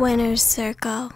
Winner's Circle.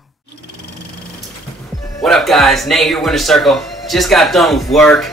What up, guys? Nate here, Winner's Circle. Just got done with work.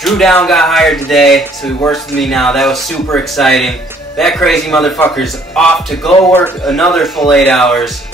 Drew Down got hired today, so he works with me now. That was super exciting. That crazy motherfucker's off to go work another full eight hours.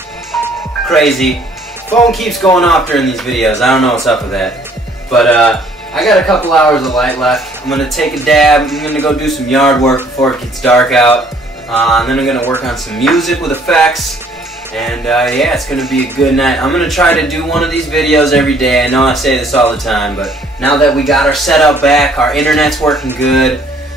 Crazy. Phone keeps going off during these videos. I don't know what's up with that. But, uh, I got a couple hours of light left. I'm gonna take a dab. I'm gonna go do some yard work before it gets dark out. Uh, and then I'm gonna work on some music with effects. And uh, yeah, it's gonna be a good night. I'm gonna try to do one of these videos every day. I know I say this all the time, but now that we got our setup back, our internet's working good.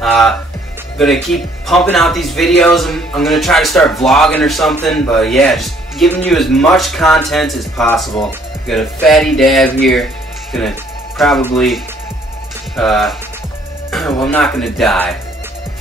Uh, gonna keep pumping out these videos. I'm, I'm gonna try to start vlogging or something. But yeah, just giving you as much content as possible. Got a fatty dab here. Gonna probably, uh, well, I'm not gonna die.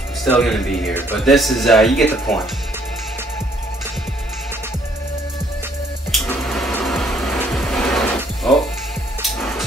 I'm still gonna be here. But this is, uh, you get the point.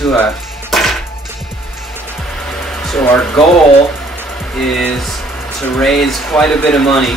Loud. So our goal is to raise quite a bit of money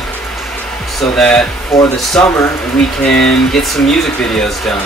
so that for the summer we can get some music videos done.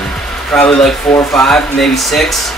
Probably like four or five, maybe six.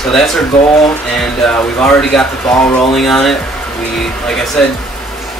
So that's our goal, and uh, we've already got the ball rolling on it. We, like I said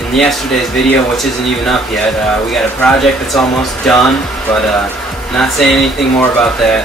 in yesterday's video, which isn't even up yet, uh, we got a project that's almost done, but uh, not saying anything more about that.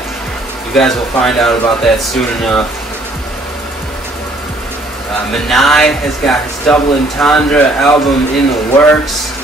You guys will find out about that soon enough. Uh, Manai has got his Double Entendre album in the works,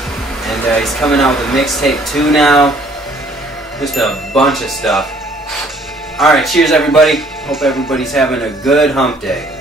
and uh, he's coming out with a mixtape too now. Just a bunch of stuff. Alright, cheers everybody. Hope everybody's having a good hump day.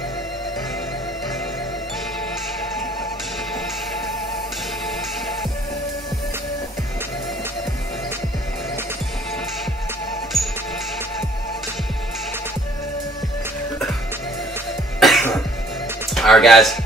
Alright guys.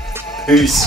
Peace.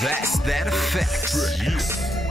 That's that effect.